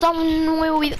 a un nuevo video.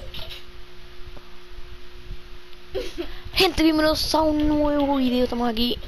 Gente, bienvenidos a un nuevo video. Estamos aquí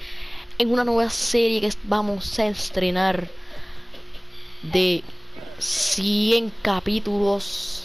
en una nueva serie que vamos a estrenar de 100 capítulos.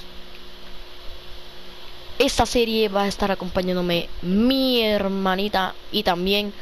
Esta serie va a estar acompañándome mi hermanita y también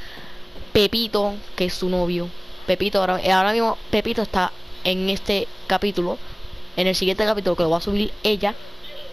Pepito, que es su novio. Pepito, ahora, ahora mismo Pepito está en este capítulo en el siguiente capítulo que lo va a subir ella,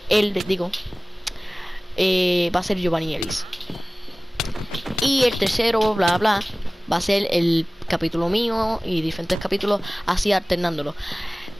él, digo, eh, va a ser Giovanni Ellis. Y el tercero, bla, bla, va a ser el capítulo mío y diferentes capítulos así alternándolo.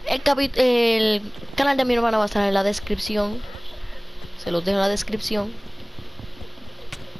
El, el canal de mi hermana va a estar en la descripción. Se los dejo en la descripción.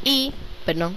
Y, perdón,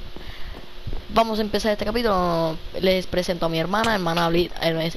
vamos a empezar este capítulo. Les presento a mi hermana, hermana,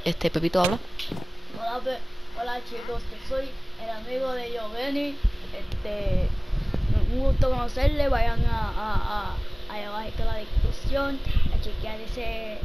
este Pepito habla. Hola chicos, que soy el amigo de Giovanni. Este, un gusto conocerle. Vayan a, a, a, a la discusión, a chequear ese,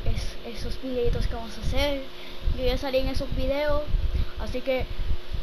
esos videitos que vamos a hacer. Yo ya salí en esos videos, así que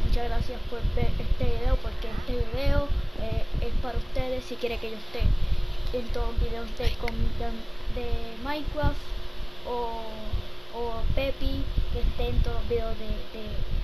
muchas gracias por ver este video, porque este video eh, es para ustedes si quieren que yo esté en todos los videos de, de Minecraft o, o Pepi, que esté en todos los videos de, de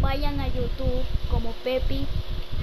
Vayan a YouTube como Pepi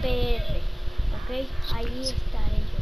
PR. Ok, ahí estaré yo.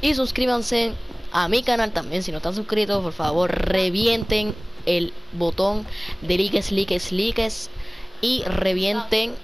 Y suscríbanse a mi canal también. Si no están suscritos, por favor, revienten el botón de likes, likes, likes. Y revienten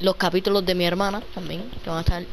los capítulos de mi hermana también. Que van a estar,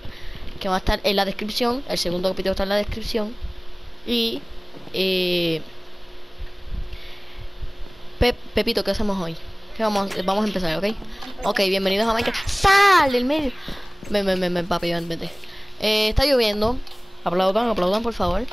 que van a estar en la descripción. El segundo capítulo está en la descripción. Y eh, Pepito, ¿qué hacemos hoy? ¿Qué vamos, vamos a empezar, ¿ok? Ok, bienvenidos a Minecraft. ¡Sal del medio! Ven, ven, ven, ven papi, ven, vente. Eh, está lloviendo. Aplaudan, aplaudan, por favor.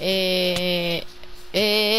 Eh, eh,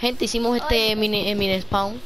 Gente, hicimos este mini, mini spawn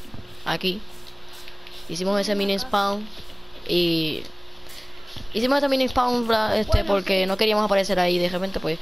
aquí. Hicimos ese mini spawn y hicimos este mini spawn este porque no queríamos aparecer ahí de repente pues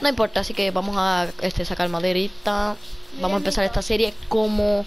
no importa, así que vamos a este, sacar maderita. Vamos a empezar esta serie como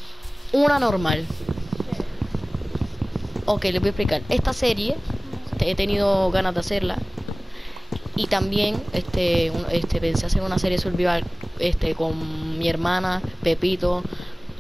una normal. Ok, les voy a explicar. Esta serie he tenido ganas de hacerla. Y también este, este pensé hacer una serie survival este, con mi hermana, Pepito,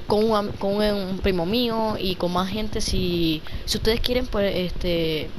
con, un, con un, primo mío y con más gente. Si, si ustedes quieren, pues este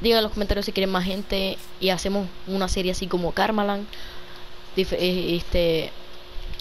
digan en los comentarios si quieren más gente y hacemos una serie así como Karmaland eh, este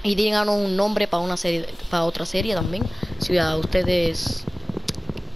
y díganos un nombre para una serie para otra serie también. Si a ustedes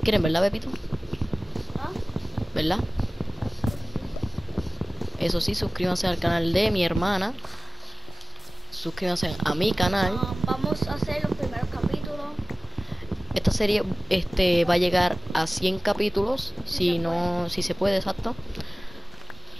quieren verdad Pepito ¿Ah? verdad eso sí suscríbanse al canal de mi hermana. Suscríbanse a mi canal. Ah, vamos a hacer los primeros capítulos. Esta serie este va a llegar a 100 capítulos si no si se puede exacto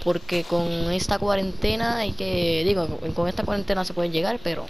porque con esta cuarentena hay que, digo, con esta cuarentena se puede llegar, pero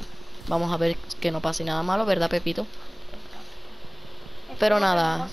vamos a ver que no pase nada malo, ¿verdad, Pepito? Pero nada.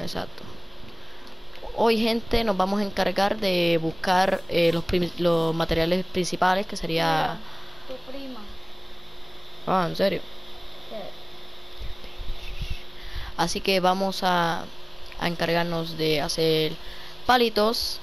Exacto. Hoy, gente, nos vamos a encargar de buscar eh, los, los materiales principales, que sería... tu prima. Ah, ¿en serio? Así que vamos a, a encargarnos de hacer palitos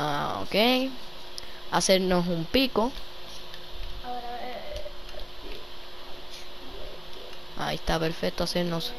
Ah, ok. Hacernos un pico. Ahí está perfecto, hacernos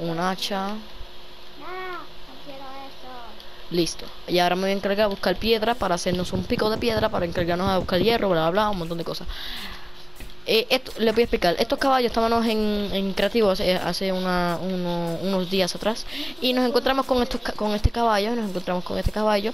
un hacha. Listo. Y ahora me voy a encargar de buscar piedra para hacernos un pico de piedra, para encargarnos a buscar hierro, bla, bla, un montón de cosas. Eh, esto, les voy a explicar. Estos caballos estábamos en, en creativo hace, unos días atrás y nos encontramos con estos con este caballo, nos encontramos con este caballo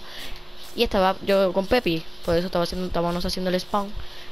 y estaba yo con Pepi, por eso estaba haciendo, estábamos haciendo el spawn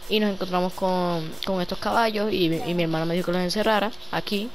y nos encontramos con, con estos caballos y, mi hermana me dijo que los encerrara aquí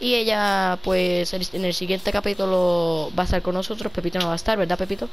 y ella pues en el siguiente capítulo va a estar con nosotros, Pepito no va a estar, ¿verdad Pepito?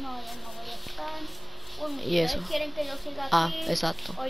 No, yo no voy a estar. y eso. quieren que yo siga ah, aquí? Ah, exacto. O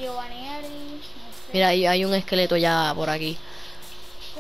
Mira, ahí hay un esqueleto ya por aquí.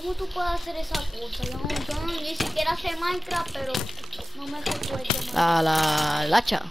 ¿Cómo tú puedes hacer esa cosa? Yo, no, yo ni siquiera sé Minecraft, pero no me recuerdo. Ah, la, la hacha.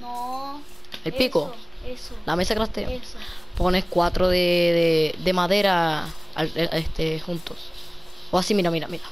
No. El pico. Eso. La mesa crasteo. Eso. Pones cuatro de, de, de madera al- este, juntos. O así, mira, mira, mira.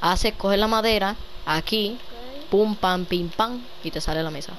Haces, coges la madera, aquí, Ok. pum, pam, pim, pam, y te sale la mesa. Ok,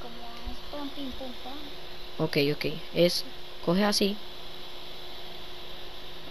como es pam, pim, pum, pam. Ok, ok. Es, coges así,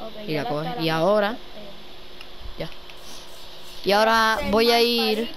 Ok, Y la coge. ahora- ya. Y ahora voy a ir,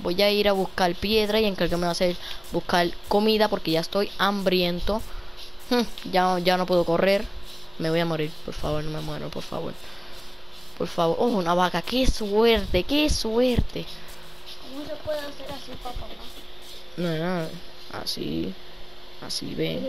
voy a ir a buscar piedra y encargarme de hacer, buscar comida porque ya estoy hambriento. Hmm, ya, ya no puedo correr. Me voy a morir, por favor, no me muero, por favor. Por favor. Oh, una vaca, qué suerte, qué suerte. ¿Cómo se puede hacer así, papá? No, no, así, así ven.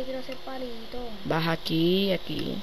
Vas aquí, aquí.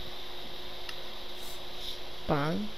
Pan.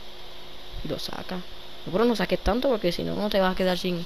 Y lo sacas. No, Pero no saques tanto porque si no, no te vas a quedar sin,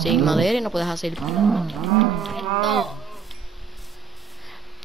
sin madera y no puedes hacer. Esto.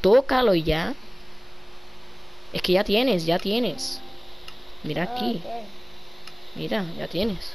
Tócalo ya. Es que ya tienes, ya tienes. Mira aquí. Mira, ya tienes.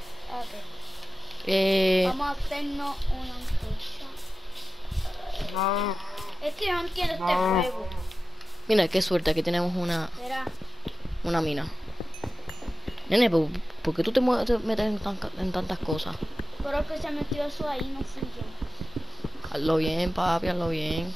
Eh, Vamos a hacernos una antorcha. Es que no entiendo este juego. mira, qué suerte. Aquí tenemos una. Una mina. Nene, ¿por, por qué tú te, te metes en, tan- en tantas cosas? Pero que se metió eso ahí, no fui yo. Hazlo bien, papi, hazlo bien.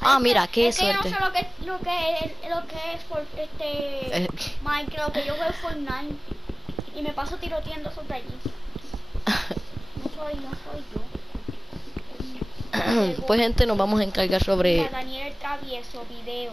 Ah, mira, qué es que yo suerte. no sé lo que, lo que es, lo que es for, este Eh. Minecraft, que yo juego Fortnite y me paso tiroteando sobre allí. No soy, no soy yo. pues gente, nos vamos a encargar sobre... Daniel el Travieso, video.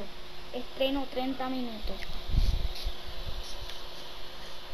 Estreno 30 minutos.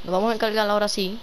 Nos vamos a encargar ahora sí.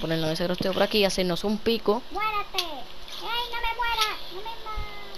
Ponernos ese grosteo por aquí, hacernos un pico. ¡Muérate! ¡Ey, no me muera! ¡No me mates!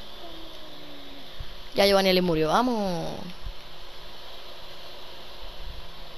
Ya Giovanni le murió, vamos.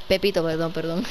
Pepito, perdón, perdón.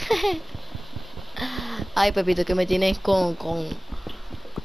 Ay, Pepito, que me tienes con, con,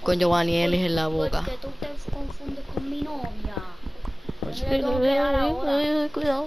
con Giovanni Ellis en la boca. Porque tú te confundes con mi novia. Pues, Yo le tengo que dar ahora. ay, Cuidado.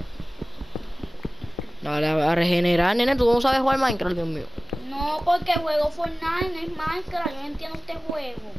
Dale, a regenerar, nene. Tú no sabes jugar Minecraft, Dios mío. No, porque juego Fortnite, no es Minecraft. Yo no entiendo este juego.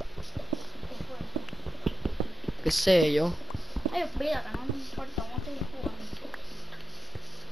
¿Qué sé yo. Ay, olvídate, no me importa, a seguir jugando.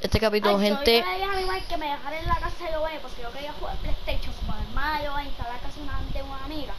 Este capítulo, Ay, gente. Yo le dije a mi madre que me dejara en la casa de Giovanni porque yo quería jugar PlayStation como mi hermana está en la casa de una, amiga.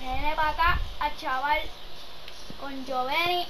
Me vine para acá a chaval con Giovanni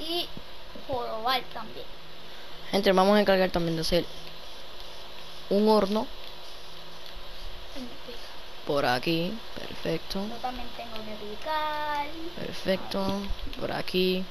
y Jorobar también. Gente, vamos a encargar también de hacer un horno por aquí. Perfecto. Yo también tengo que picar. Perfecto. Por aquí.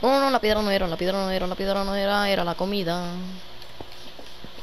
No, no, no, la piedra no era, la piedra no era, la piedra no era, era la comida.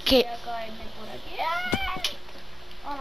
¿Qué? Voy a caerme por aquí. ¡Ah!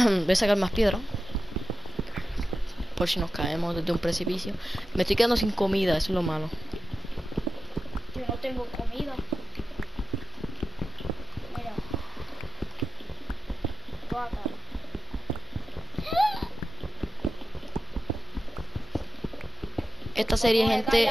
Hola. Voy a sacar más piedra. Por si nos caemos desde un precipicio. Me estoy quedando sin comida, eso es lo malo. Yo no tengo comida. Mira. Guácala. Esta serie, gente,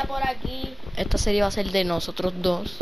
esta serie va a ser de nosotros dos.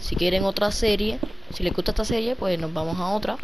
Si quieren otra serie, si les gusta esta serie, pues nos vamos a otra.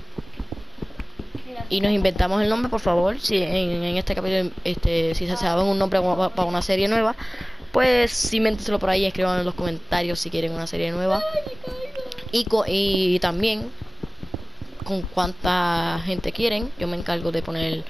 Y nos inventamos el nombre, por favor. Si en, este capítulo, este, si se saben un nombre pa- para una serie nueva, pues invéntenselo por ahí, escriban en los comentarios si quieren una serie nueva. Y, y también con cuánta gente quieren, yo me encargo de poner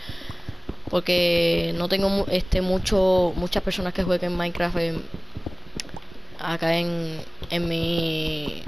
porque no tengo este mucho muchas personas que jueguen Minecraft acá en en mi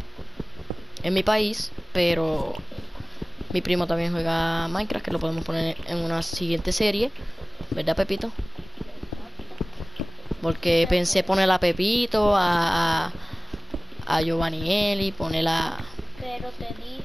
en mi país, pero mi primo también juega Minecraft, que lo podemos poner en una siguiente serie, ¿verdad, Pepito? Porque pensé poner a Pepito, a, a, a Giovanni Eli, poner a Pero te dije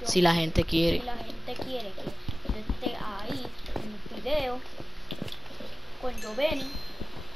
que si, la gente quiere. si la gente quiere que yo esté ahí en el video con Giovanni,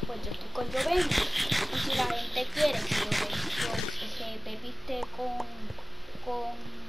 pues yo estoy con Giovanni. Y si la gente quiere que yo, yo que Pepi esté con, con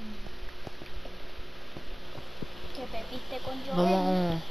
que con Vamos,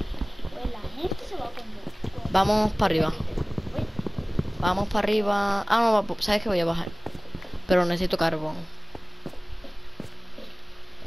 pues la gente se va con Giovanni. vamos para arriba. Vamos para arriba. Ah, no, sabes que voy a bajar. Pero necesito carbón.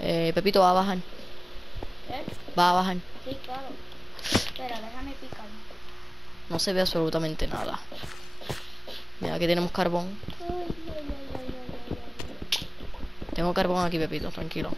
Eh, Pepito va a bajar. ¿eh? Va a bajar. Sí, claro. Espera, déjame picar. No se ve absolutamente nada. Mira, aquí tenemos carbón. Ay, ay, ay. Tengo carbón aquí, Pepito, tranquilo.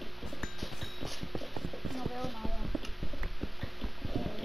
No veo nada.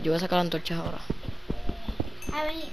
Yo voy a sacar antorchas ahora. Ah, vení.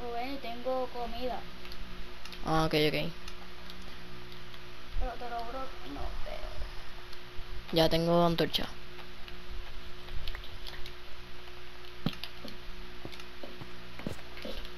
Oh, vení, tengo comida. Ah, ok, ok. Pero te lo juro no veo. Ya tengo antorcha.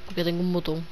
Porque tengo un botón.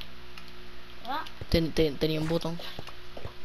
Ah, Ten- ten- tenía un botón.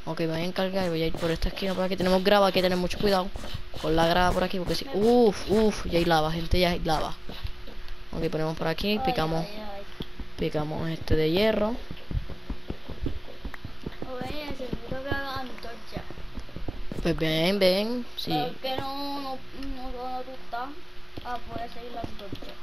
Ok, voy a encargar y voy a ir por esta esquina por aquí. Tenemos grava, hay que tener mucho cuidado con la grava por aquí porque si... Uf, uf, ya hay lava, gente, ya hay lava. Ok, ponemos por aquí, picamos, picamos este de hierro. Pues ven, ven, sí. Pero no, no, no, tú estás. Ah, puedes seguir la antorcha.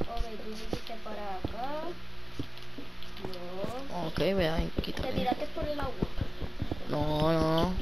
Ok, tú para acá. Dos. Ok, vean, Te quítame. tiraste por el agua. No, no,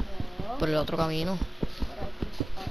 por el otro camino. Ah.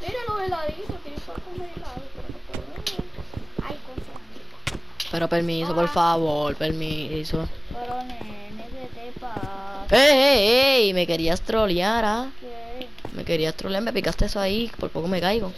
Mira los heladitos, yo puedo comer helado, pero no puedo. Ay, cosa. Pero permiso, por favor, permiso. Pero nene, ¿qué te pasa? ¡Ey, ey, ey! Me querías trolear, ¿ah? ¿Qué? Me querías trolear, me picaste eso ahí, por poco me caigo.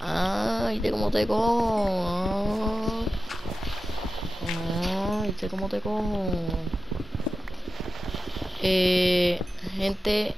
Ay, ¿viste cómo te cojo? ¿Viste cómo te cojo? Eh, gente,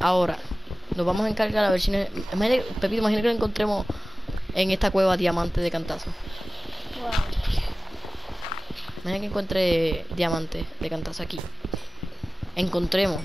ahora nos vamos a encargar a ver si... no- imagina- Pepito, imagina que lo encontremos en esta cueva diamante de cantazo. Wow. Imagina que encuentre diamante de cantazo aquí. Encontremos.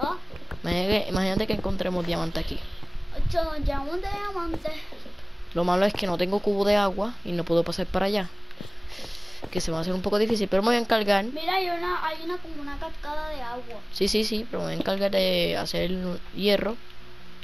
¿Ah? Que- imagínate que encontremos diamante aquí. Llamamos de diamante. Lo malo es que no tengo cubo de agua y no puedo pasar para allá. Que se va a hacer un poco difícil, pero me voy a encargar. Mira, hay una, hay una como una cascada de agua. Sí, sí, sí, pero me voy a encargar de hacer hierro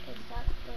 Exacto.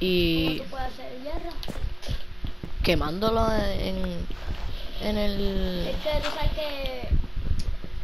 y ¿Cómo tú puedes hacer hierro? quemándolo en, en el... Es que tú sabes que...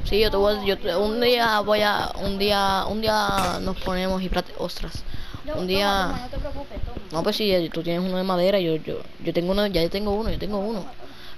Sí, yo te voy, a- yo te- un día voy a, un día, un día nos ponemos y plate, ostras. No, Un día, toma, no te preocupes, toma. no pues si tú tienes uno de madera, yo, yo, yo tengo uno, ya yo tengo uno, yo tengo uno.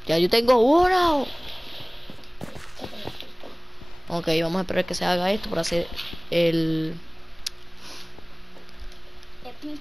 Ya yo tengo uno. Ok, vamos a esperar que se haga esto para hacer el...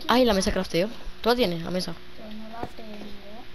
Ay, la mesa crafteo. ¿Tú la tienes, la mesa? Yo no la tengo.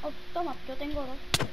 Oh, toma, yo tengo dos.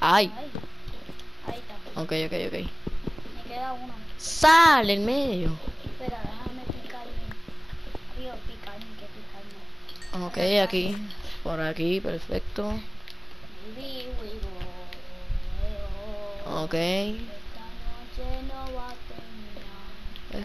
Ay. Ahí. Ahí está. Ok, ok, ok. Me queda una. Sale en medio. Espera, déjame picarme. Dios, picarme, que picarme. Ok, aquí. Por aquí, perfecto.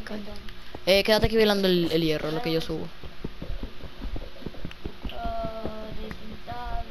Perdón. Eh, quédate aquí velando el, el hierro, lo que yo subo. Ah, resultado.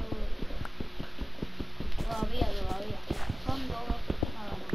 Todavía, todavía. Son dos, nada más.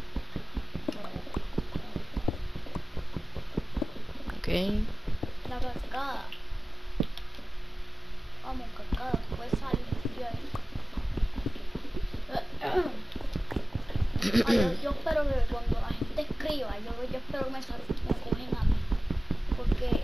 Ok. La cascada. Vamos, cascada, puedes salir de ahí. Yo, espero que cuando la gente escriba, yo, yo espero que me, me cogen a mí. Porque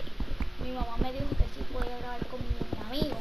mi mamá me dijo que sí podía grabar con mi amigo,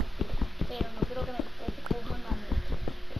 pero no quiero que me co- cojan a mí.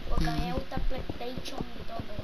Porque a mí me gusta PlayStation y todo. pero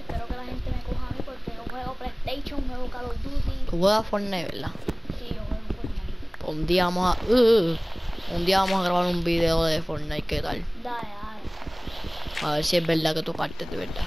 Espero que la gente me coja a mí porque yo juego PlayStation, juego Call of Duty. Tú juegas Fortnite, ¿verdad? Sí, yo juego Fortnite. Un día vamos a... uh, un día vamos a grabar un video de Fortnite, ¿qué tal? Dale, dale. A ver si es verdad que tú partes de verdad.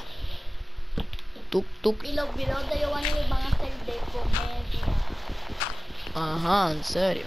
Tuk, tuk. Y los videos de Giovanni los van a hacer de comedia. Ajá, en serio.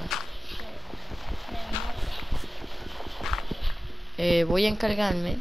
Eh, voy a encargarme.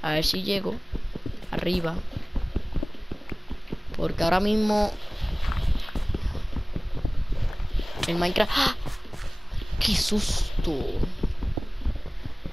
A ver si llego arriba. Porque ahora mismo el Minecraft. ¡Ah! ¡Qué susto!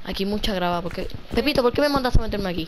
Aquí mucha grava. Porque... Pepito, ¿por qué me mandaste a meterme aquí?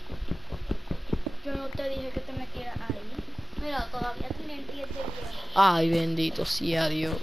Yo no te dije que te metieras ahí. Mira, todavía tiene el 10 de vida. Ay, bendito sea Dios.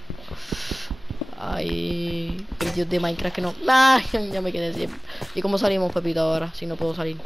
Ay, el Dios de Minecraft que no. Ay, ya me quedé siempre. ¿Y cómo salimos, Pepito, ahora? Si no puedo salir.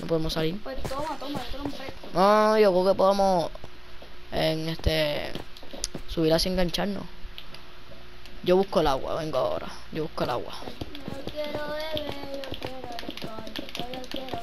No podemos salir. Pues toma, toma, yo presto. No, yo creo que podemos en este subir así engancharnos. Yo busco el agua, vengo ahora. Yo busco el agua. Yo quiero beber, yo quiero alcohol, yo quiero, quiero,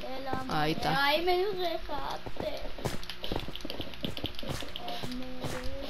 quiero. Ahí está. Ahí me dejaste.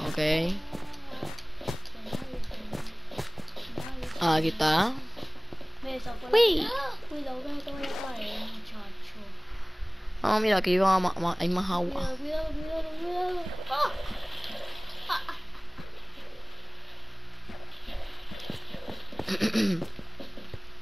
Ok. Aquí está. Uy. Cuidado que no te vaya a caer, muchacho. Ah, mira, aquí va ma- ma- hay más agua. Cuidado, cuidado, cuidado, cuidado. Ah.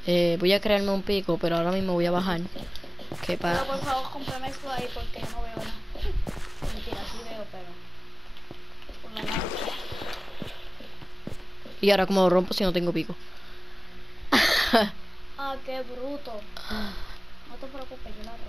Eh, voy a crearme un pico, pero ahora mismo voy a bajar. Que para... por favor, cómprame esto ahí porque no veo nada. Mentira, sí veo, pero. Por. Y ahora como lo rompo si no tengo pico. Ah, qué bruto. No te preocupes, yo la rompo.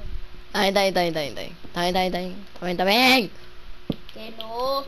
Ahí está, ahí está, ahí está, ahí está. Bien, está bien, está bien. Está bien, está bien. Que no.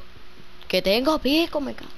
Que tengo pico, me cago.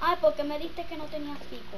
Ay, ¿por qué me diste que no tenías pico?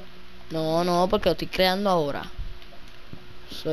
No, no, porque lo estoy creando ahora. Sí.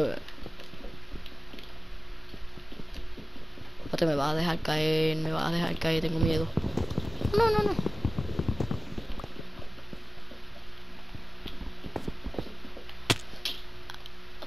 Espérate, me vas a dejar caer, me vas a dejar caer, tengo miedo. No, no, no.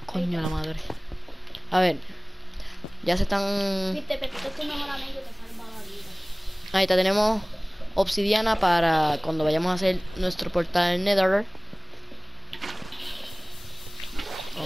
Coño la madre. A ver. Ya se están... Viste, Pepito es tu mejor amigo te salva la vida. Ahí está, tenemos obsidiana para cuando vayamos a hacer nuestro portal Nether.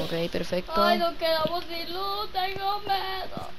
Ok, perfecto. Ay, nos quedamos sin luz, tengo miedo.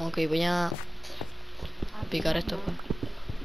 Ok, voy a picar esto.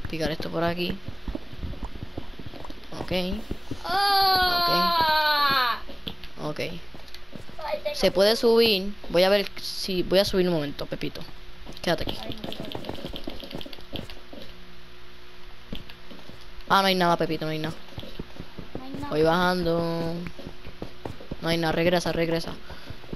Picar esto por aquí. Ok, ok. Tengo- Se puede subir. Voy a ver si... Voy a subir un momento, Pepito. Quédate aquí. Ah, no hay nada, Pepito. No hay nada. Voy bajando. No hay nada, regresa, regresa.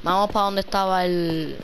Vamos para donde estaba el,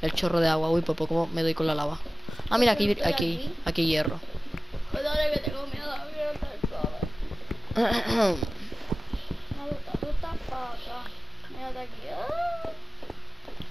el chorro de agua. Uy, por poco me doy con la lava. Ah, mira, aquí, aquí, aquí. hierro.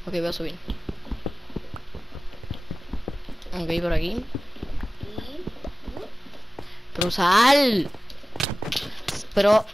Ok, voy a subir. Ok, por aquí. Pero sal. Pero...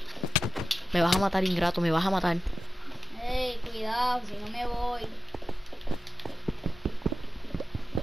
Me vas a matar, ingrato, me vas a matar. Ey, cuidado, si no me voy.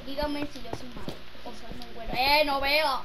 Dígame si yo soy malo o soy muy bueno. ¡Eh, no veo!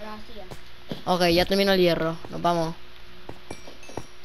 Gracias. Ok, ya terminó el hierro. Nos vamos.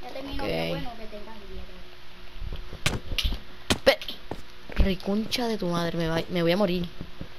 Ya termino, Ok. qué bueno que tengas hierro. Pe Reconcha de tu madre, me, va- me voy a morir.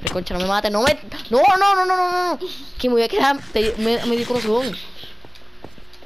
Reconcha, no me mates, no me... No, no, no, no, no, no. Que me voy a quedar... te- me, me di corazón.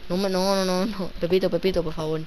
No, me, no, no, no, no. Pepito, Pepito, por favor.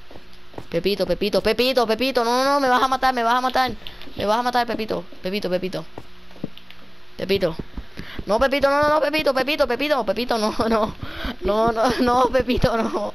Pepito, Pepito, Pepito, Pepito. No, no, no, me vas a matar, me vas a matar. Me vas a matar, Pepito. Pepito, Pepito. Pepito. No, Pepito, no, no, no, Pepito, Pepito, Pepito, Pepito, no, no. No, no, no, Pepito, no.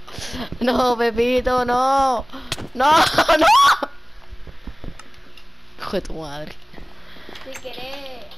No, Pepito, no. No, no. Hijo de tu madre. Si.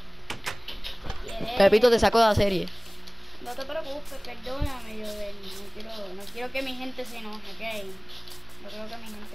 Pepito, te saco de la serie. No te preocupes, perdóname, yo no quiero, no quiero que mi gente se enoje, ¿ok?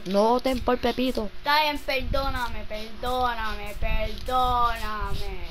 No voten por Pepito. Está bien, perdóname, perdóname, perdóname.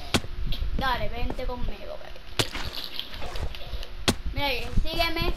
Dale, vente conmigo, bebé. Mira, sígueme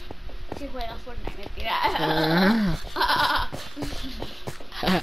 si juegas Fortnite, mentira. Ah.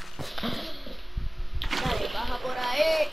Dale, baja por ahí.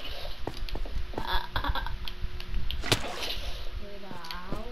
Cuidado.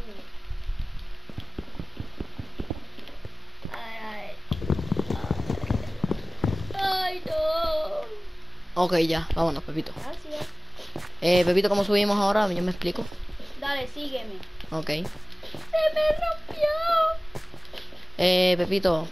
Ay, ay. Ay, no. Ok, ya, vámonos, Pepito. Gracias. Eh, Pepito, ¿cómo subimos ahora? Yo me explico. Dale, sígueme. Ok. Se me rompió. Eh, Pepito.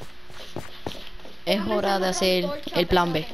Es hora de hacer el plan B.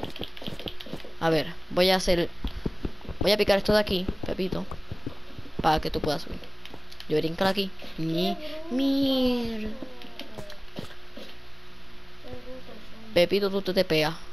A ver, voy a hacer... Voy a picar esto de aquí, Pepito. Para que tú puedas subir. Yo brincar aquí. Mi... Mir. Pepito, tú te espérate, espérate.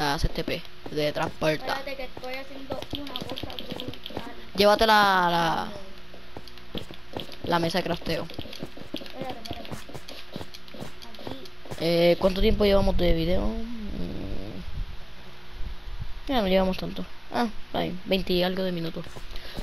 Espérate. Ya haces TP. De transporta. Espérate que estoy haciendo una cosa brutal. Llévate la, la, la mesa de crafteo. Espérate, espérate. Aquí. Eh, ¿Cuánto tiempo llevamos de video? Mm. Ya no llevamos tanto. Ah, ahí, 20 y algo de minutos.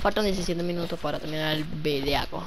Faltan 17 minutos para terminar el videaco.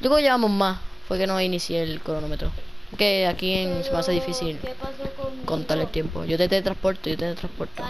Yo creo que llevamos más. Fue que no inicié el cronómetro. Que aquí en, se me hace difícil ¿Qué pasó con contar el tiempo. Yo te teletransporto, yo te teletransporto.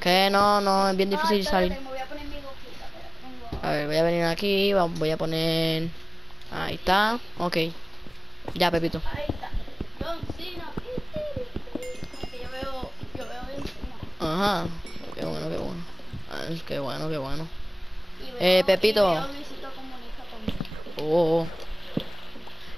Que no, no, es bien difícil espérate, salir. Voy a poner mi gofita, espera, tengo- A ver, voy a venir aquí, voy a poner... Ahí está, ok. Ya, Pepito. Ahí está. John Cena. Es que yo veo, yo veo bien Cena. Ajá, qué bueno, qué bueno. Ah, qué bueno, qué bueno. Veo- Eh, Pepito. veo. Oh, oh.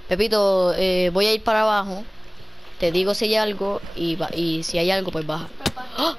Pepito, eh, voy a ir para abajo. Te digo si hay algo y, y si hay algo, pues baja. ¡Ah!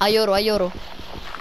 Hay oro, hay oro,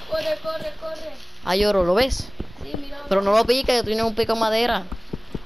Corre, corre, corre. hay oro, ¿lo ves? Sí, mira. Pero no lo piques, tú tienes un pico de madera.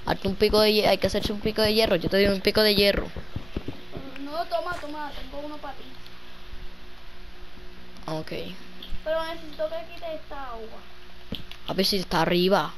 Hazte un pico de hay que hacerse un pico de hierro. Yo te doy un pico de hierro. No, toma, toma, tengo uno para ti. Ok. Pero necesito que quites esta agua. A ver si está arriba.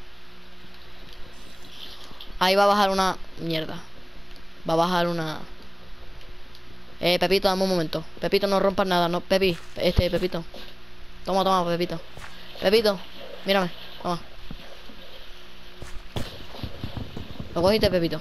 Ahí va a bajar una mierda. Va a bajar una. Eh, Pepito, dame un momento. Pepito, no rompas nada, no, Pepi, este, Pepito. Toma, toma, Pepito. Pepito, mírame, toma. Lo cogiste, Pepito.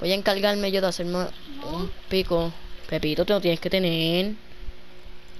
Voy a encargarme yo de hacerme un pico. Pepito, te lo tienes que tener.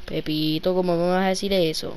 Pepito, ¿cómo me vas a decir eso?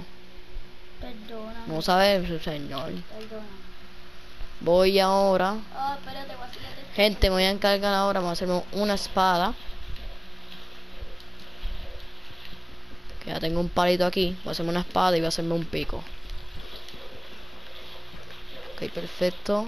Perdona. No sabes, señor. Perdona. Voy ahora. Ah, espérate, voy a hacerte. Gente, me voy a encargar ahora. Vamos a hacerme una espada. Que ya tengo un palito aquí. Voy a hacerme una espada y voy a hacerme un pico. Ok, perfecto.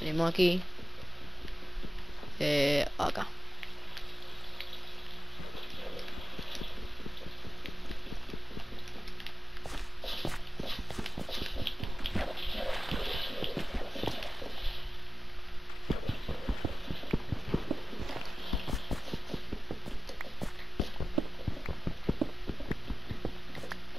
Venimos aquí. Eh, acá.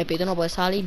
Pepito no puede salir.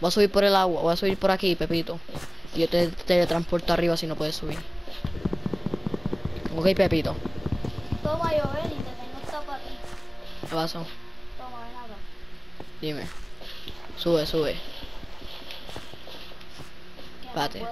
Voy a subir por el agua, voy a subir por aquí, Pepito. Y yo te teletransporto arriba si no puedes subir. Ok, Pepito. Toma, yo ven y te tengo esta para ti. ¿Qué pasó? Toma, ven acá. Dime. Sube, sube. No Espérate. subir.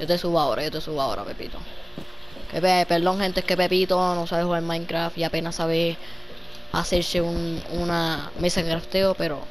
Yo te subo ahora, yo te subo ahora, Pepito. Que pe- perdón, gente, es que Pepito no sabe jugar Minecraft y apenas sabe hacerse un, una mesa de crafteo, pero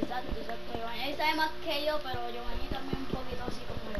Exacto, exacto. Giovanni sabe más que yo, pero Giovanni también un poquito así como yo.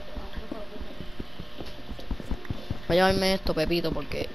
No voy a llevarme esto, Pepito, porque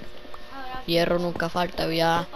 hierro nunca falta. Voy a...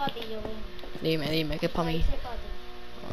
Dime, dime, ¿qué es para mí?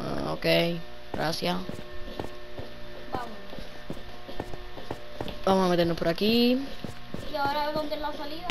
Ah, ok, gracias. Vamos. Vamos a meternos por aquí. ¿Y ahora dónde es la salida?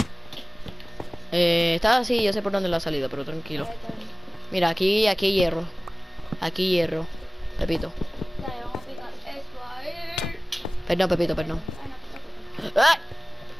Eh, está así, yo sé por dónde la salida, pero tranquilo. Mira, aquí, aquí hay hierro. Aquí hierro. Pepito. Perdón, Pepito, perdón.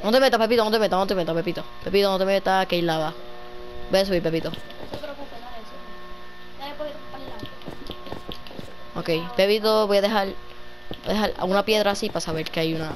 No te metas, Pepito, no te metas, no te metas, Pepito. Pepito, no te metas, que hay lava. Voy a subir, Pepito. Ok, Pepito, voy a dejar, voy a dejar una piedra así para saber que hay una...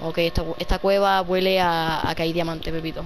Ok, esta, esta cueva huele a, a que hay diamante, Pepito.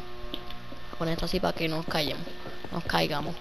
Poner esto así para que nos caigamos. Nos caigamos.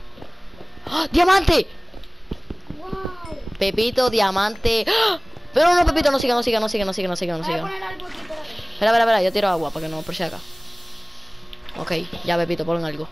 ¡Ah! ¡Diamante! ¡Wow! Pepito, diamante. ¡Ah! Pero no, Pepito, no siga, no siga, no siga, no siga, no siga, no siga. Espera, espera, espera, yo tiro agua para que no por si acá. Ok, ya Pepito, pon algo.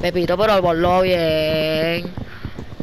Pepito, pero ponlo bien.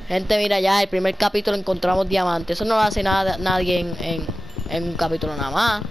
Gente, mira ya, el primer capítulo encontramos diamantes. Eso no lo hace nada, nadie en, en, en un capítulo nada más.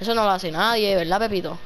Eso no lo hace nadie, ¿verdad, Pepito?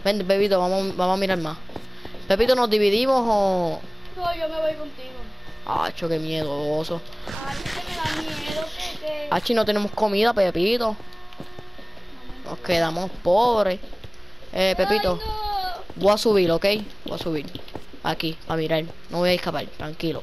No. Ven, Pepito, vamos, vamos a mirar más. Pepito, ¿nos dividimos o...? No, yo me voy contigo. Acho, qué miedoso. Ay, que me da miedo que... que... Achi, no tenemos comida, Pepito. Nos quedamos pobres. Eh, Pepito. Ay, no. Voy a subir, ¿ok? Voy a subir. Aquí, para mirar. No voy a escapar, tranquilo.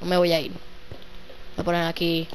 No me voy a ir. Voy a poner aquí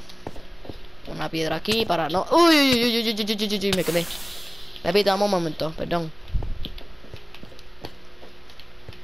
una piedra aquí para no... Uy, uy, uy, uy, uy, uy, uy, uy, uy, me quedé. Pepito, dame un momento, perdón.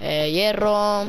Eh, hierro.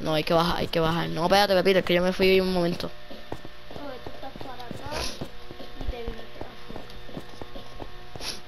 No, hay que bajar, hay que bajar. No, espérate, Pepito, es que yo me fui un momento.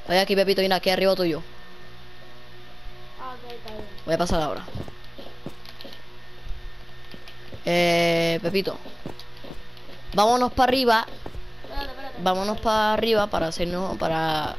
Oye, aquí, Pepito, mira, aquí arriba tuyo. Voy a pasar ahora. Eh, Pepito. Vámonos para arriba. Vámonos para arriba para hacernos, para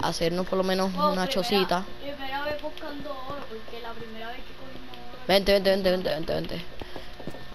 hacernos por lo menos Oh, una primera- chocita. Primera vez buscando oro, porque la primera vez que cogimos oro. Vente, vente, vente, vente, vente, vente.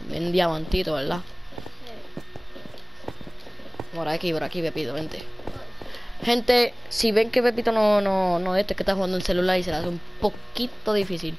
Bien diamantito, ¿verdad? Sí. Por aquí, por aquí, Pepito, vente. Gente, si ven que Pepito no, no, no este que está jugando en celular y se le hace un poquito difícil.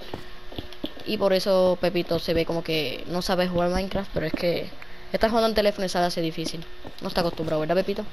Y por eso Pepito se ve como que no sabe jugar Minecraft, pero es que está jugando en teléfono y se hace difícil. No está acostumbrado, ¿verdad, Pepito?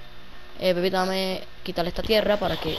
Eh, Pepito, dame quitarle esta tierra para que...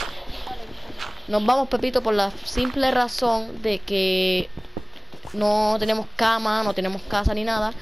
Nos vamos, Pepito, por la simple razón de que no tenemos cama, no tenemos casa ni nada.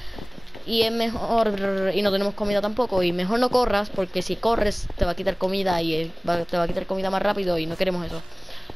Y es mejor, y no tenemos comida tampoco, y mejor no corras, porque si corres te va a quitar comida y te va a quitar comida más rápido y no queremos eso.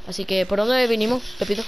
Así que, ¿por dónde vinimos, Pepito?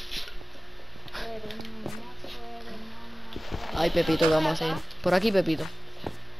Ay, Pepito, ¿qué vamos a hacer? Por aquí, Pepito.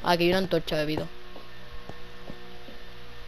Aquí hay una antorcha, Pepito.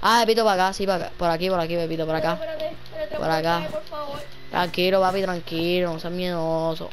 Ah, Pepito, para acá, sí, para acá. Por aquí, por aquí, Pepito, por acá. Espérate, espérate, Por acá. Por favor. Tranquilo, papi, tranquilo, no seas miedoso.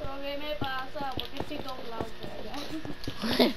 Pero ¿qué me pasa? Porque estoy doblado por.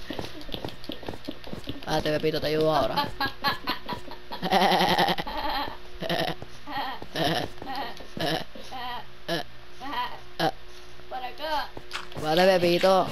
Espérate, Pepito, te ayudo ahora. Para acá. Vale, Pepito.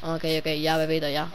Ok, ok, ya, Pepito, ya.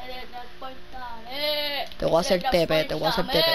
Te voy a hacer TP, te voy a hacer TP.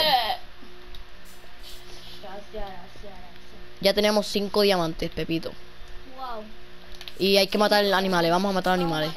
Ya tenemos cinco diamantes, Pepito. Wow. Y hay que matar animales, vamos a matar animales.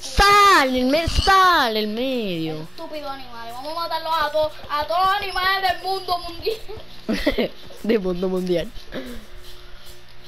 ¡Sal! El me sal! El medio. Estúpidos animales. Vamos a matarlos a todos, a todos los animales del mundo mundial. de mundo mundial.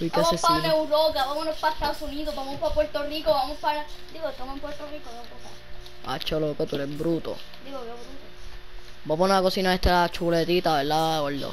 Vamos para. Europa, vámonos para Estados Unidos, vamos para Puerto Rico, vamos para... Digo, estamos en Puerto Rico, no pasa. Hacho, loco, tú eres bruto. Digo, qué bruto. Voy a cocinar esta chuletita, ¿verdad, gordo?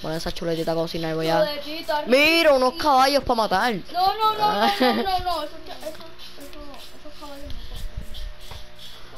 Poner esa chuletita a cocinar, voy a... Chuletita, Mira, unos caballos para matar. No, no, no, no, no, no, no, eso, eso, eso, esos caballos no.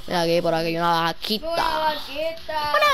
Mira aquí, por aquí una Una vaquita. vaquita. Una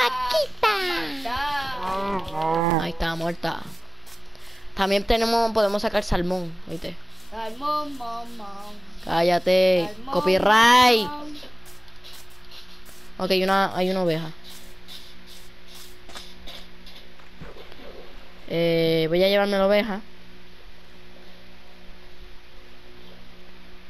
vaquita. Ahí está, muerta. También tenemos, podemos sacar salmón, ¿viste? Salmón, mom. Cállate, Salmón, copyright. Ok, hay una, hay una oveja. Eh, voy a llevarme la oveja.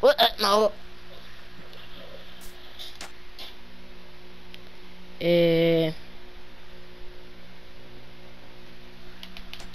Uh, eh, no. Eh,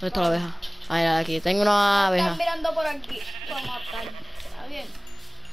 ¿Dónde está la oveja? Ahí, aquí. Tengo una Están abeja. mirando por aquí. Vamos a. Está bien.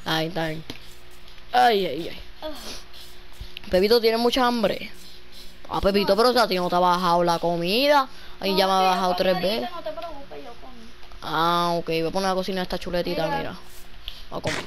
Ahí está. ahí. Ay, ay, ay. Ah, Pepito tiene mucha hambre. Ah, Pepito, pero o sea, a ti no te ha bajado la comida. Ahí ya me ha no, bajado yo tres veces. No te preocupes, yo comí. Ah, ok, voy a poner a cocinar esta chuletita, Mira. mira. Voy a comer.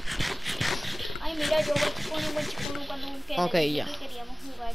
Ay, mira, yo voy a poner buen chico cuando Ok, ya. que queríamos jugar.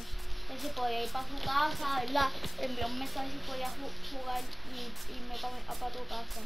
Si podía ir para su casa, ¿verdad? Envié un mensaje si podía ju- jugar y irme para tu casa.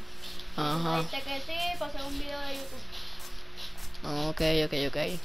Ajá. Que sí, hacer un video de YouTube. Ok, ok, ok.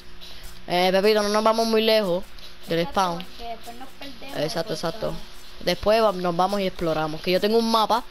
Eh, Pepito, no nos vamos muy lejos del Exacto, spawn. después nos perdemos. Exacto, pues, exacto. Después nos vamos y exploramos. Que yo tengo un mapa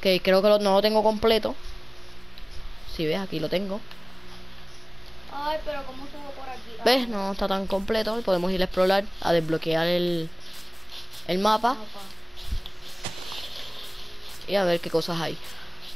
que creo que lo- no lo tengo completo. Si ves, aquí lo tengo. Ay, pero ¿cómo subo por aquí? ¿Ves? No está tan completo. y Podemos ir a explorar, a desbloquear el, el mapa mapa. y a ver qué cosas hay.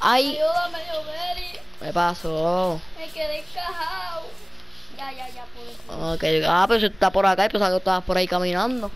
Hay... Ayúdame, Yoveri. Me pasó. Me quedé encajado. Ya, ya, ya, puedo. Ok, ah, pero si está por acá y pensaba que estabas por ahí caminando.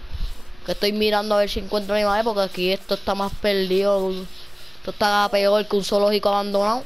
Que estoy mirando a ver si encuentro animales porque aquí esto está más perdido. Esto está peor que un zoológico abandonado.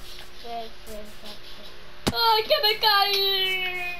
Ay, que me caí.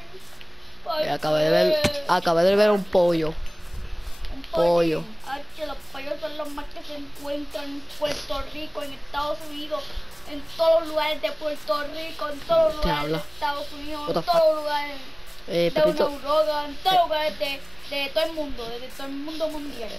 ¿Por Y acabé de ver, qué? acabé de ver un pollo. Un pollo. Ay, que los pollos son los más que se encuentran en Puerto Rico, en Estados Unidos, en todos los lugares de Puerto Rico, en todos los ¿Qué lugares habla? de Estados Unidos, en todos los lugares Eh, de Europa, en todos los lugares de, de todo el mundo, de todo el mundo mundial.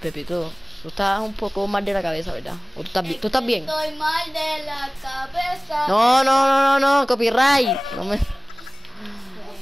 Pepito, tú estás un poco mal de la cabeza, ¿verdad? ¿O tú estás, bi- ¿tú estás bien? Estoy mal de la cabeza. No, no, no, no, no, copyright. No me...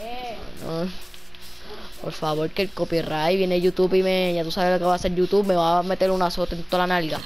Eh, no. Por favor, que el copyright viene YouTube y me... Ya tú sabes lo que va a hacer YouTube, me va a meter un azote en toda la nalga.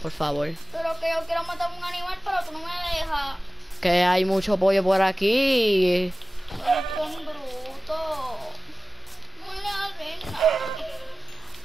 Por favor. Pero que yo quiero matar un animal, pero tú no me dejas. Que hay mucho pollo por aquí. Pero. No nada.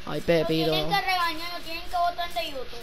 Ay, Pepito. Botar de YouTube.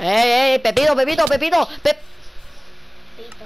¡Ey, ey! Pepito, Pepito, Pepito. Pep... Pito.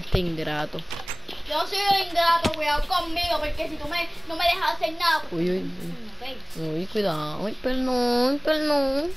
Este ingrato. Yo soy el ingrato, cuidado conmigo, porque si tú me, no me dejas hacer nada, pues, Uy, uy, uy. Uy, cuidado. Uy, perdón, perdón.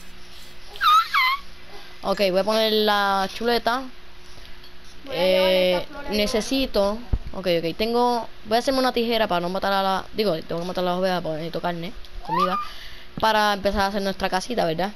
Ok, voy a poner la chuleta. Voy a llevar Eh, necesito. Ok, ok. Tengo. Voy a hacerme una tijera para no matar a la. Digo, tengo que matar a las ovejas porque necesito carne, comida. Para empezar a hacer nuestra casita, ¿verdad?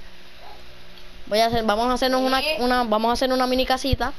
Voy a hacer. Vamos a hacernos una, una. Vamos a hacer una mini casita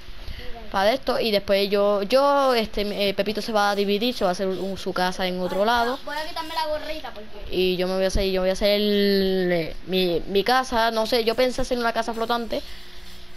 para esto. Y después yo. Yo, este, eh, Pepito se va a dividir, se va a hacer un- su casa en otro lado. Voy a quitarme la gorrita porque Y yo me voy a hacer, yo voy a hacer el- eh, mi, mi casa, no sé, yo pensé hacer una casa flotante,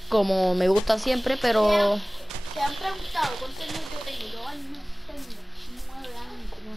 como me gusta siempre, pero se han preguntado cuántos años yo tengo. Yo no tengo nueve años como,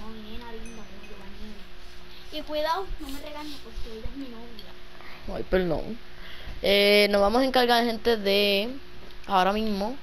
como mi nena linda, como Giovanni. Y cuidado, no me regañes porque ella es mi novia. ay, perdón. Eh, nos vamos a encargar gente de ahora mismo.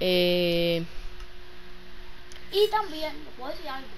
Eh, Y también, puedo decir algo.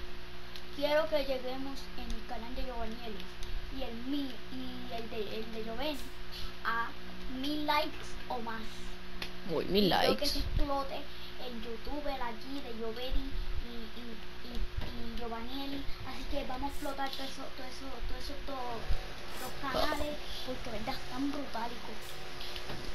Quiero que lleguemos en el canal de Giovanni y el mi y el de el de Giovanni a mil likes o más. uy, mil Quiero que likes. se explote el youtuber aquí de y, y, y, y Giovanni. Así que vamos a explotar todo eso, todo eso, todo eso, todo- los canales porque verdad están brutálicos.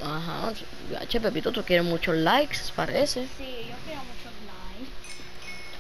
Ajá, che, Pepito, tú quieres muchos likes, parece. Sí, yo quiero muchos likes.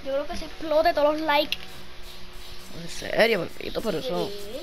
Yo creo que se explote todos los likes. En serio, Pepito, pero eso. Sí.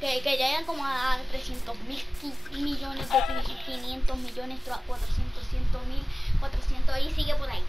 Que, que llegan como a 300 mil millones de qui- 500 millones, 400, 100 mil, 400 y sigue por ahí.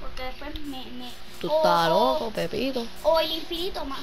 Porque después me... me Tú estás loco, Pepito. O el infinito más,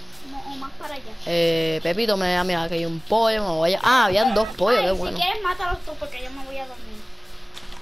o más para allá. Eh, Pepito, me mira que hay un pollo, me voy a... Ah, habían dos pollos, Ay, qué si bueno. quieres mátalos tú porque yo me voy a dormir.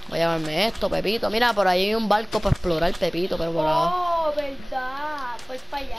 Voy a llevarme esto, Pepito. Mira, por ahí hay un barco para explorar, Pepito, pero por. Oh, verdad. Pues para allá.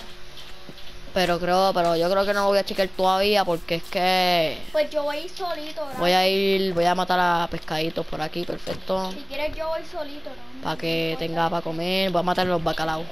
Pero creo, pero yo creo que no lo voy a checar todavía porque es que Pues yo voy solito, ¿verdad? voy a ir, voy a matar a pescaditos por aquí, perfecto. Si quieres yo voy solito, ¿no? Para No que tenga para comer, voy a matar los bacalaos.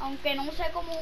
Aunque no sé cómo...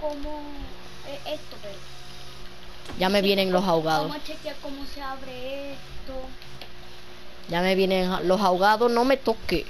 Cómo... es esto, pero... Ya me vienen los ahogados. Vamos a chequear cómo se abre esto. Ya me vienen los ahogados, no me toque.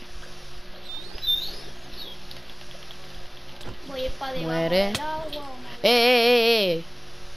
Voy a ir para debajo Muere. del agua. Eh, eh, eh, eh.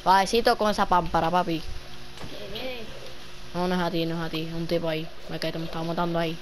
Suavecito con esa pámpara, papi. querer. No, no es a ti, no es a ti, es un tipo ahí. Me cae, te me estaba matando ahí.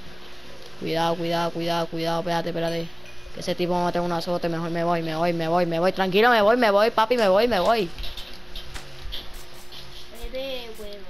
Cuidado, cuidado, cuidado, cuidado, espérate, espérate. Que ese tipo me va a tener un azote, mejor me voy, me voy, me voy, me voy. Tranquilo, me voy, me voy, papi, me voy, me voy. Bebé, huevo.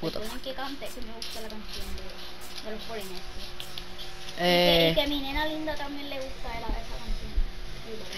Puta. Que cante, que me gusta la canción de, de los. Y, que, Eh, y que mi nena linda también le gusta era esa. Y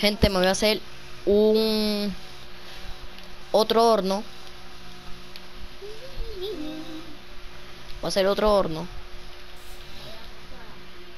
gente, me voy a hacer un otro horno. Voy a hacer otro horno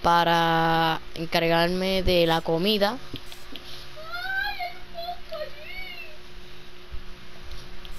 para encargarme de la comida.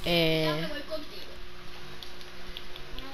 Eh, me voy contigo. Una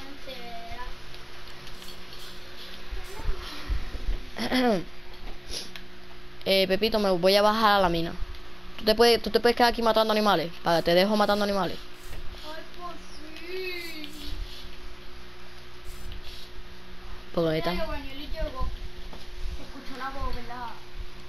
entera. Eh, Pepito, me voy a bajar a la mina. ¿Tú te puedes, tú te puedes quedar aquí matando animales? Para, te dejo matando animales. Ay, por fin. Porque ahí Mira, está.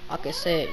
A que se.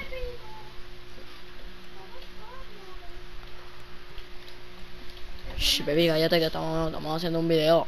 Shh, baby, cállate que estamos, estamos haciendo un video.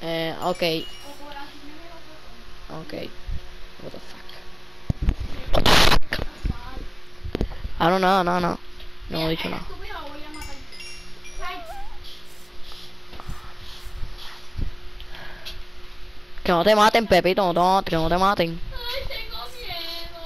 Eh, ok, O por así me lo ok. What the fuck. What the fuck. Ah, no, nada, nada, nada. No he dicho nada. Que no te maten, Pepito, no que no te maten. Ay, tengo miedo.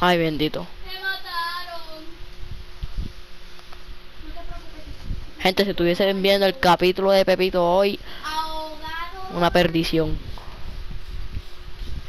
Ay, bendito. Me mataron. No te preocupes. Gente, si estuviesen viendo el capítulo de Pepito hoy, Ahogado una perdición.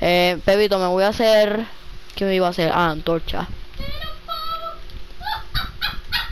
Eh, Pepito, me voy a hacer... ¿Qué me iba a hacer? Ah, antorcha.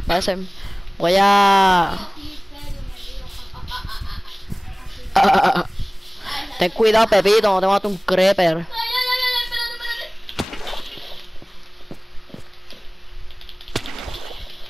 Parece... Voy a... Ten cuidado, Pepito, no te mate un creeper.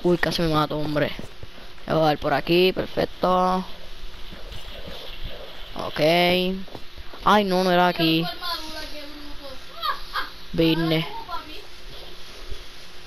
Uy, casi me mato, hombre. Voy a ver por aquí, perfecto. Ok. Ay, no, no era aquí. Vine.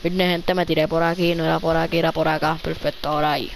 Vine, gente, me tiré por aquí. No era por aquí, era por acá. Perfecto, ahora ahí.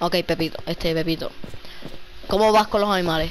Ok, Pepito, este Pepito. ¿Cómo vas con los animales?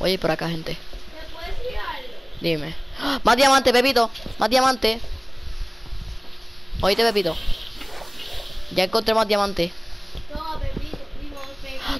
Oye, por acá, gente. Dime. ¡Ah! Más diamante, Pepito. Más diamante. Oíste, Pepito. Ya encontré más diamante.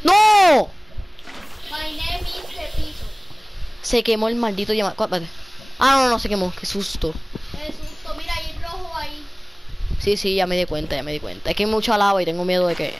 ¡No! Se quemó el maldito diamante. Ah, no, no, se quemó. Qué susto. Mira, hay rojo ahí. Sí, sí, ya me di cuenta, ya me di cuenta. Es que hay mucha lava y tengo miedo de que...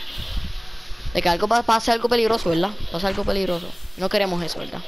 De que algo pa- pase algo peligroso, ¿verdad? Pase algo peligroso. No queremos eso, ¿verdad?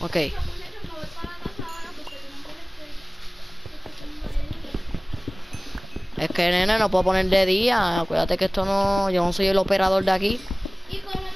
Ok. Es que, nena, no puedo poner de día. Acuérdate que esto no... Yo no soy el operador de aquí. Y como no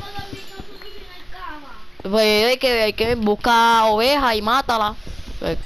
cama. Pues hay que, hay que buscar ovejas y mátala. Pues,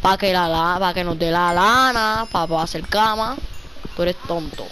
para que la, la para que nos dé la lana, para hacer cama. Tú eres tonto.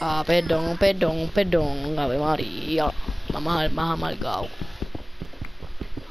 Ah, perdón, perdón, perdón, Ave María. Está más, más amargado.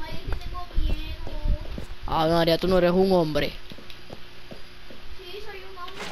Ay, es que tengo Ave María, tú no eres un hombre. Sí, soy un hombre.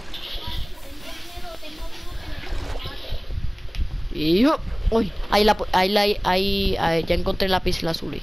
Hijo. Uy, ahí la, ahí la, ahí, ahí, ya encontré la pizla azul.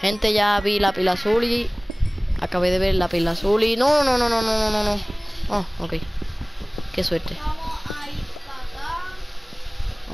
Gente, ya vi la pila azul y acabé de ver la pila azul y no, no, no, no, no, no, no, no. Oh, ok. Qué suerte.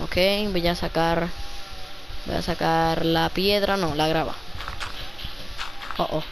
Ok, voy a sacar, voy a sacar la piedra, no, la grava. Oh, oh.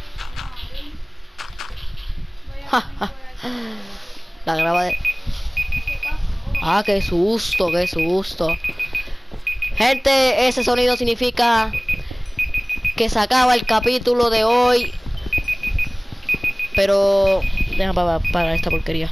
La grava de... Ah, qué susto, qué susto. Gente, ese sonido significa que se acaba el capítulo de hoy. Pero deja para, para esta porquería.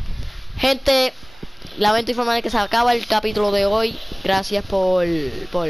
Gente, lamento informar que se acaba el capítulo de hoy. Gracias por por,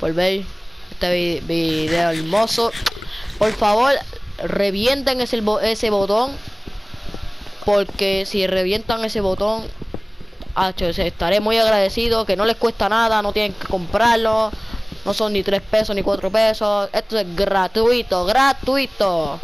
por ver este vi- video hermoso. Por favor, revienten ese, ese botón. Porque si revientan ese botón, estaré muy agradecido, que no les cuesta nada, no tienen que comprarlo, no son ni 3 pesos ni 4 pesos, esto es gratuito, gratuito.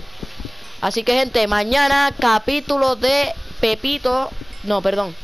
Así que gente, mañana capítulo de Pepito, no, perdón,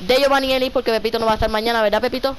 de Giovanni Eli, porque Pepito no va a estar mañana, ¿verdad Pepito?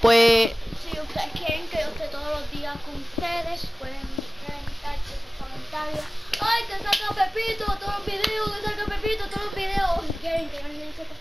Pues, Si ustedes quieren que yo esté todos los días con ustedes, pueden en sus comentarios. Ay, que salga Pepito todos los videos, que salga Pepito todos los videos. Si quieren que alguien sepa.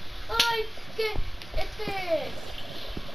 Ay, que este.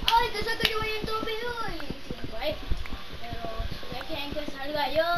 Ay, que salga yo en todos los videos. Y siempre ahí. Pero si ustedes quieren que salga yo,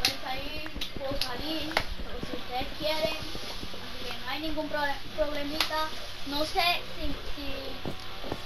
pueden salir, puedo salir. Pero si ustedes quieren, así que no hay ningún prole- problemita. No sé si, si,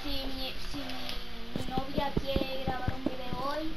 si, si mi novia quiere grabar un video hoy.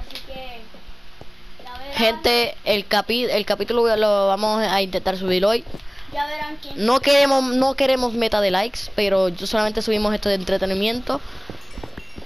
Así que, ya verán. gente, el, capi el capítulo lo vamos a intentar subir hoy. Ya verán quién. No queremos, no queremos meta de likes, pero yo solamente subimos esto de entretenimiento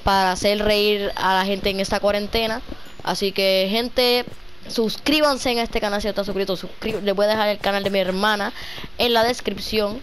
para hacer reír a la gente en esta cuarentena. Así que gente, suscríbanse en este canal si no están suscritos. suscri- Les voy a dejar el canal de mi hermana en la descripción.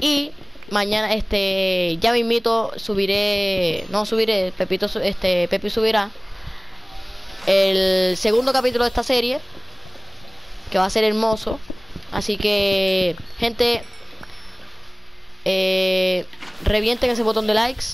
Y mañana, este, ya mismito subiré, no subiré, Pepito, este, Pepi subirá el segundo capítulo de esta serie que va a ser hermoso. Así que, gente, eh, revienten ese botón de likes.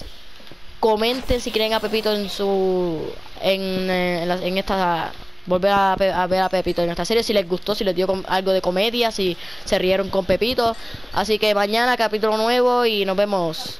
Comenten si quieren a Pepito en su en, eh, en, en esta volver a, a ver a Pepito en esta serie. Si les gustó, si les dio algo de comedia, si se rieron con Pepito. Así que mañana capítulo nuevo y nos vemos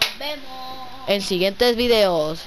Nos vemos. en siguientes videos.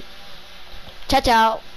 Chao, chao.